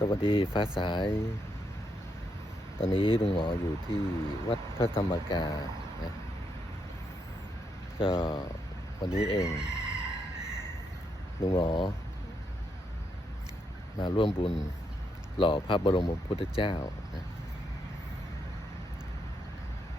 สวัสดีฟ้าสาย ตอนนี้ลุงหมออยู่ที่วัดพระธรรมกายนะก็วันนี้เองลุงหมอ มาร่วมบุญหล่อพระบรมพุทธเจ้านะ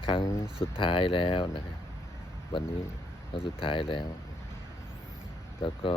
ครั้งสุดท้ายแล้วนะครับวันนี้ครั้งสุดท้ายแล้ว แล้วก็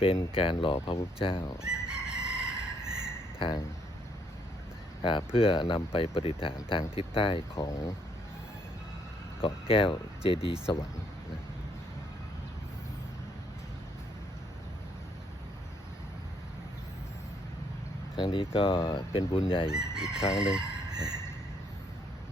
เป็นการหล่อพระพุทธเจ้า ทางาเพื่อนำไปประดิษฐานทางทิศใต้ของเกาะแก้วเจดีสวรรค์นะครั้งนี้ก็เป็นบุญใหญ่อีกครั้งหนึ่งนะ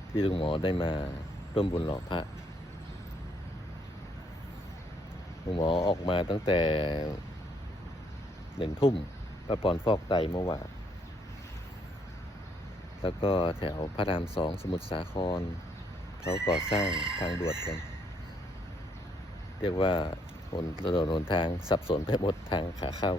ที่ลุงหมอได้มาร่วมบุญหล่อพระลุงหมอออกมาตั้งแต่ หนึ่งทุ่มประปอนฟอกไตเมื่อวานแล้วก็แถวพระรามสองสมุทรสาครเขาก่อสร้างทางด่วนกัน เรียกว่าหนถนนหนทางสับสนไปหมดทางขาเข้า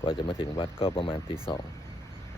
กว่าจะมาถึงวัดก็ประมาณตีสอง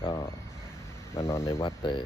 ก็มานอนในวัดเลย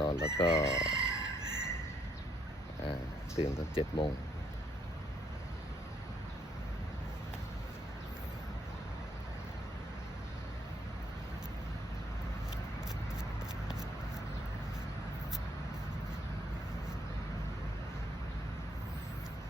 นอนแล้วก็ตื่นตอนเจ็ดโมง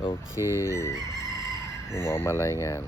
โอเคลุงหมอมารายงาน